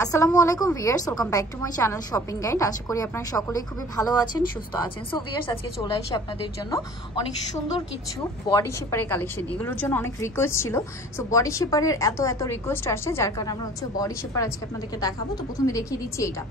আসসালামু আলাইকুম viewers welcome back to my channel shopping guide আশা করি আপনারা সকলেই খুবই ভালো আছেন, সুস্থ আছেন। সো ভিয়ার্স আজকে চলে আসি আপনাদের জন্য অনেক সুন্দর কিছু বডি শেপারের কালেকশন এগুলোর জন্য অনেক রিকোয়েস্ট ছিল। সো বডি শেপারের এত এত রিকোয়েস্ট আসছে, যার কারণে আমরা হচ্ছে বডি শেপার আজকে আপনাদেরকে দেখাবো। তো প্রথমে দেখিয়ে দিচ্ছি এইটা।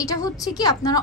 এইটা হচ্ছে কি আপনারা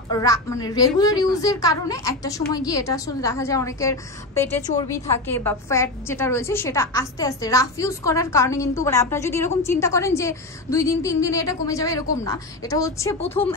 মানে রেগুলার ইউজের কারণে একটা সময় গিয়ে এটা আসলে দেখা যায় অনেকের পেটে চর্বি থাকে বা ফ্যাট যেটা রয়েছে, সেটা আস্তে আস্তে রাফ ইউজ করার কারণে কিন্তু মানে আপনারা যদি এরকম চিন্তা করেন যে দুই দিন, তিন দিনে এটা কমে যাবে এরকম না। এটা হচ্ছে প্রথম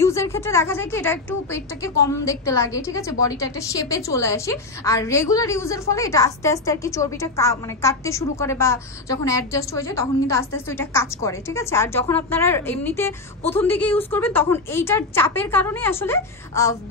ইউজের ক্ষেত্রে দেখা যায় কি এটা একটু পেটটাকে কম দেখতে লাগে ঠিক আছে? বডিটা একটা শেপে চলে আসে। আর রেগুলার ইউজের ফলে এটা আস্তে আস্তে আর কি চর্বিটা মানে কাটতে শুরু করে বা যখন অ্যাডজাস্ট হয়ে যায় তখন কিন্তু আস্তে আস্তে ওইটা কাজ করে ঠিক আছে? আর যখন আপনারা এমনিতে প্রথম দিকে ইউজ করবেন তখন এইটার চাপের কারণে আসলে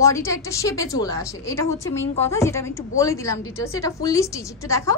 বডিটা একটা শেপে চলে আসে। এটা হচ্ছে মেইন কথা যেটা আমি একটু বলে দিলাম ডিটেলস এটা ফুললি স্টিচ একটু দেখাও।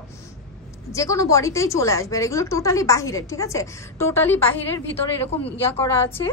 যে কোনো বডিতেই চলে আসবে আর এগুলো টোটালি বাহিরের ঠিক আছে? টোটালি বাহিরের ভিতরে এরকম ইয়া করা আছে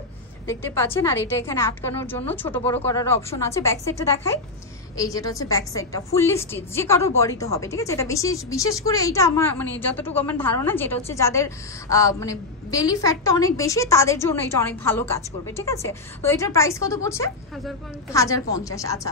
দেখতে পাচ্ছেন? আর এটা এখানে আটকানোর জন্য ছোট বড় করার অপশন আছে। ব্যাক সাইডটা দেখাই। এই যেটা হচ্ছে ব্যাক সাইডটা ফুললি স্টিচ যে কারোর বডিতে হবে ঠিক আছে? এটা বিশেষ বিশেষ করে এইটা আমার মানে যতটুকু আমার ধারণা যেটা হচ্ছে যাদের মানে বেলি ফ্যাটটা অনেক বেশি তাদের জন্য এটা অনেক ভালো কাজ করবে ঠিক আছে? তো এটার প্রাইস কত পড়ছে? হাজার পঞ্চাশ। আচ্ছা।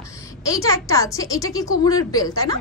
এইটা একটা আছে এটা কি কোমরের বেল তাই না?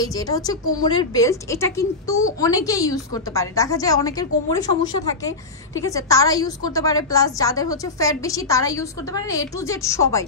এই যে এটা হচ্ছে কোমরের বেল্ট এটা কিন্তু অনেকে ইউজ করতে পারে। দেখা যায় অনেকের কোমরে সমস্যা থাকে ঠিক আছে? তারা ইউজ করতে পারে প্লাস যাদের হচ্ছে ফ্যাট বেশি তারা ইউজ করতে পারে। এ টু জেড সবাই।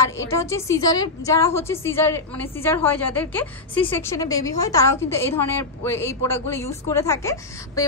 আর এটা হচ্ছে সিজারের যারা হচ্ছে সিজার মানে সিজার হয় যাদেরকে সি সেকশনে বেবি হয় তারাও কিন্তু এই ধরনের এই প্রোডাক্টগুলো ইউজ করে থাকে।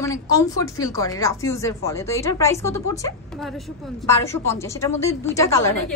মানে কমফোর্ট ফিল করে রাফিউজের ফলে। তো এটার প্রাইস কত পড়ছে? বারোশো পঞ্চাশ। এটার মধ্যে দুইটা কালার হয়।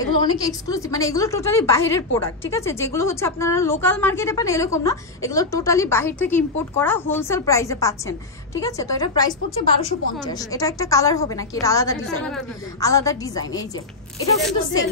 এগুলো অনেক এক্সক্লুসিভ মানে এগুলো টোটালি বাহিরের প্রোডাক্ট ঠিক আছে? যেগুলো হচ্ছে আপনারা লোকাল মার্কেটে পান এরকম না এগুলো টোটালি বাহির থেকে ইম্পোর্ট করা হোলসেল প্রাইসে পাচ্ছেন। ঠিক আছে? তো এটা প্রাইস পড়ছে বারোশো পঞ্চাশ। এটা একটা কালার হবে নাকি? এটা আলাদা ডিজাইন আলাদা ডিজাইন এই যে। এটা কিন্তু সেম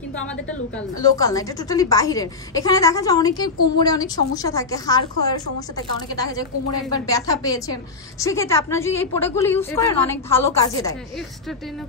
কিন্তু আমাদেরটা লোকাল না। লোকাল না এটা টোটালি বাহিরের। এখানে দেখা যায় অনেকের কোমরে অনেক সমস্যা থাকে হাড় ক্ষয়ের সমস্যা থাকে অনেকে দেখা যায় কোমরে একবার ব্যথা পেয়েছেন। সেক্ষেত্রে আপনারা যদি এই প্রোডাক্টগুলো ইউজ করেন অনেক ভালো কাজে দেয়। এক্সট্রা টেনে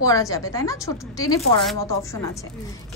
পরা যাবে তাই না? ছোট টেনে পরার মতো অপশন আছে।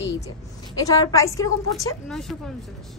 এই যে এটার প্রাইস কীরকম পড়ছে?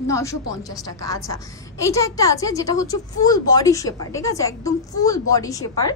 নয়শো পঞ্চাশ। টাকা আচ্ছা। এইটা একটা আছে যেটা হচ্ছে ফুল বডি শেপার ঠিক আছে? একদম ফুল বডি শেপার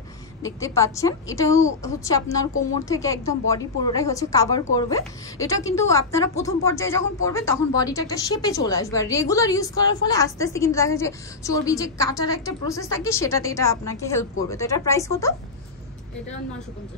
দেখতে পাচ্ছেন। এটাও হচ্ছে আপনার কোমর থেকে একদম বডি পুরোটাই হচ্ছে কাভার করবে। এটা কিন্তু আপনারা প্রথম পর্যায়ে যখন পরবেন তখন বডিটা একটা শেপে চলে আসবে। আর রেগুলার ইউজ করার ফলে আস্তে আস্তে কিন্তু দেখা যায় চর্বি যে কাটার একটা প্রসেস থাকে সেটাতে এটা আপনাকে হেল্প করবে। তো এটার প্রাইস কত?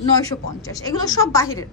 নয়শো পঞ্চাশ। এগুলো সব বাহিরের।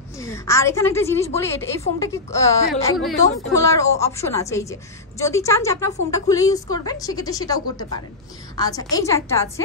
আর এখানে একটা জিনিস বলি এই ফোনটা কি হ্যাঁ, একদম খোলার অপশন আছে। এই যে যদি চান যে আপনার খুলে ইউজ করবেন সেক্ষেত্রে সেটাও করতে পারেন। আচ্ছা এই যে একটা আছে।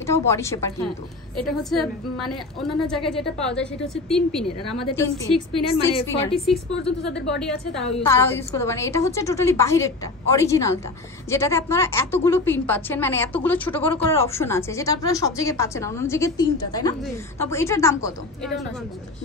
এটাও বডি শেপার কিন্তু। এটা হচ্ছে মানে অন্যান্য জায়গায় যেটা পাওয়া যায় সেটা হচ্ছে তিন পিনের। আর আমাদের সিক্স পিনের মানে ফর্টি সিক্স পর্যন্ত যাদের বডি আছে তারাও ইউজ করতে পারেন। এটা হচ্ছে টোটালি বাহিরেরটা অরিজিনালটা যেটাতে আপনারা এতগুলো পিন পাচ্ছেন মানে এতগুলো ছোট বড় করার অপশন আছে যেটা আপনারা সব জায়গায় পাচ্ছেন অন্য জায়গায় তিনটা তাই না? তারপর এটার দাম কত?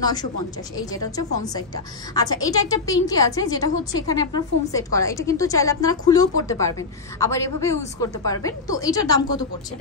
নয়শো পঞ্চাশ। এই যেটা হচ্ছে ফোন সেটটা আচ্ছা এটা একটা পিনটি আছে যেটা হচ্ছে এখানে আপনার ফোন সেট করা। এটা কিন্তু চাইলে আপনারা খুলেও পড়তে পারবেন। আবার এভাবে ইউজ করতে পারবেন। তো এটার দাম কত পড়ছে?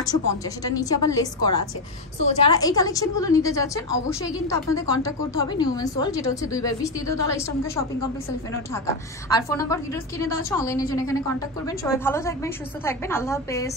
আটশো পঞ্চাশ। এটা নিচে আবার লেস করা আছে। সো যারা এই কালেকশনগুলো নিতে যাচ্ছেন, অবশ্যই কিন্তু আপনাদের কন্ট্যাক্ট করতে হবে নিউমেন্স ওয়ার্ল্ড যেটা হচ্ছে দুই বাই বিশ দ্বিতীয়তলা তলা ইস্টামকা শপিং কমপ্লেক্স এলিফেনো ঢাকা আর ফোন নাম্বার ভিডিওস কিনে দেওয়া হচ্ছে অনলাইনের জন্য এখানে কন্ট্যাক্ট করবেন। সবাই ভালো থাকবেন, সুস্থ থাকবেন। আল্লাহ হাফেজ।